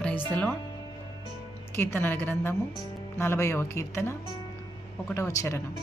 ప్రైజ్లో కీర్తనల గ్రంథము నలభైవ కీర్తన ఒకటవ చరణం.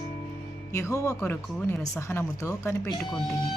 యహోవ కొరకు నేను సహనముతో కనిపెట్టుకుంటుంది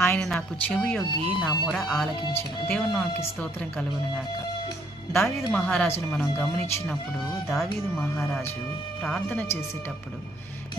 ఆయన నాకు చెవి యొగ్గి నా మొర ఆలకించిన. దేవుని నాకు స్తోత్రం కలుగునుగాక దావీదు మహారాజును మనం గమనించినప్పుడు దావీదు మహారాజు ప్రార్థన చేసేటప్పుడు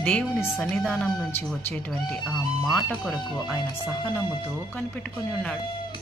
దేవుని సన్నిధానం నుంచి వచ్చేటువంటి ఆ మాట కొరకు ఆయన సహనముతో కనిపెట్టుకొని ఉన్నాడు.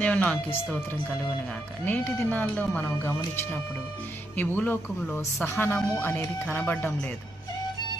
దేవుని నాకు స్తోత్రం కలుగునుగాక. నేటి దినాల్లో మనం గమనించినప్పుడు ఈ భూలోకంలో సహనము అనేది కనబడడం లేదు.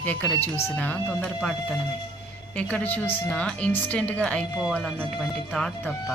ఎక్కడ చూసినా తొందరపాటుతనమే. ఎక్కడ చూసినా ఇన్స్టెంట్గా అయిపోవాలన్నటువంటి థాట్ తప్ప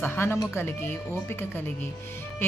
సహనము కలిగి ఓపిక కలిగి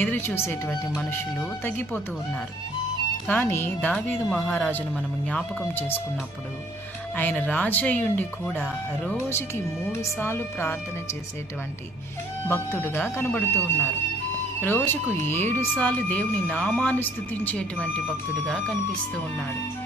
ఎదురు చూసేటువంటి మనుషులు తగ్గిపోతూ ఉన్నారు. కానీ దావీదు మహారాజును మనం జ్ఞాపకం చేసుకున్నప్పుడు ఆయన రాజయ్యుండి కూడా రోజుకి మూడు సార్లు ప్రార్థన చేసేటువంటి భక్తుడుగా కనబడుతూ ఉన్నారు. రోజుకు ఏడు సార్లు దేవుని నామాన్ని స్థుతించేటువంటి భక్తుడుగా కనిపిస్తూ ఉన్నాడు.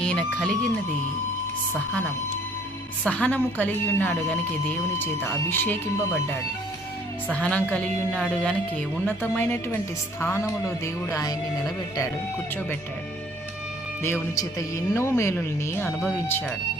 ఈయన కలిగినది సహనము. సహనము కలిగి ఉన్నాడు గనుక దేవుని చేత అభిషేకింపబడ్డాడు. సహనం కలిగి ఉన్నాడు గనుక ఉన్నతమైనటువంటి స్థానములో దేవుడు ఆయన్ని నిలబెట్టాడు కూర్చోబెట్టాడు. దేవుని చేత ఎన్నో మేలుల్ని అనుభవించాడు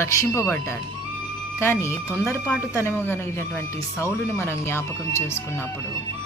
రక్షింపబడ్డాడు. కానీ తొందరపాటు తనము కలిగినటువంటి సౌలుని మనం జ్ఞాపకం చేసుకున్నప్పుడు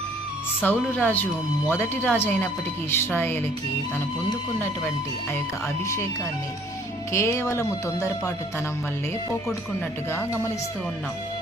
సౌలు రాజు మొదటి రాజు అయినప్పటికీ ఇస్రాయేల్కి తను పొందుకున్నటువంటి ఆ యొక్క అభిషేకాన్ని కేవలము తొందరపాటు తనం వల్లే పోగొట్టుకున్నట్టుగా గమనిస్తూ ఉన్నాం.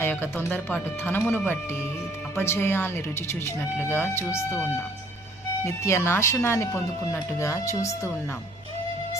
ఆ యొక్క తొందరపాటు తనమును బట్టి అపజయాల్ని రుచి చూచినట్లుగా చూస్తూ ఉన్నాం. నిత్య నాశనాన్ని పొందుకున్నట్టుగా చూస్తూ ఉన్నాం.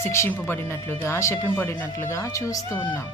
శిక్షింపబడినట్లుగా శపింపబడినట్లుగా చూస్తూ ఉన్నాం.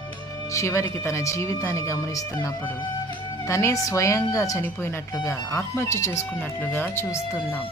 చివరికి తన జీవితాన్ని గమనిస్తున్నప్పుడు తనే స్వయంగా చనిపోయినట్లుగా ఆత్మహత్య చేసుకున్నట్లుగా చూస్తున్నాం.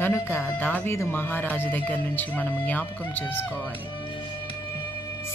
కనుక దావీదు మహారాజు దగ్గర నుంచి మనం జ్ఞాపకం చేసుకోవాలి.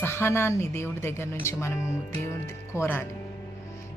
సహనాన్ని దేవుడి దగ్గర నుంచి మనం దేవుడి కోరాలి.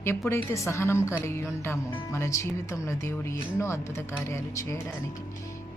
ఎప్పుడైతే సహనం కలిగి ఉంటామో మన జీవితంలో దేవుడు ఎన్నో అద్భుత కార్యాలు చేయడానికి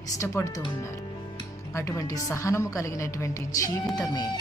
ఇష్టపడుతూ ఉన్నారు. అటువంటి సహనము కలిగినటువంటి జీవితమే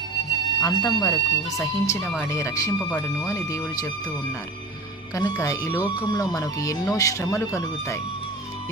అంతం వరకు సహించిన వాడే రక్షింపబడును అని దేవుడు చెప్తూ ఉన్నారు. కనుక ఈ లోకంలో మనకు ఎన్నో శ్రమలు కలుగుతాయి.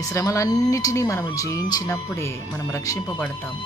ఈ శ్రమలన్నిటినీ మనము జయించినప్పుడే మనం రక్షింపబడతాము.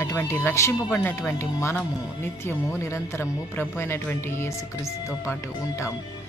అటువంటి రక్షింపబడినటువంటి మనము నిత్యము నిరంతరము ప్రభు అయినటువంటి యేసుక్రీస్తుతో పాటు ఉంటాము.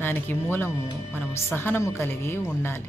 దానికి మూలము మనము సహనము కలిగి ఉండాలి.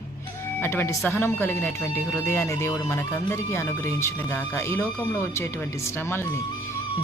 అటువంటి సహనం కలిగినటువంటి హృదయాన్ని దేవుడు మనకందరికీ అనుగ్రహించిన గాక. ఈ లోకంలో వచ్చేటువంటి శ్రమల్ని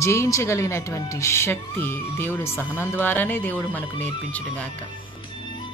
జయించగలిగినటువంటి శక్తి దేవుడు సహనం ద్వారానే దేవుడు మనకు నేర్పించును గాక.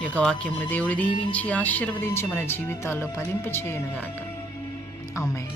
ఈ యొక్క వాక్యమును దేవుడు దీవించి ఆశీర్వదించి మన జీవితాల్లో ఫలింప చేయనుగాక ఆమె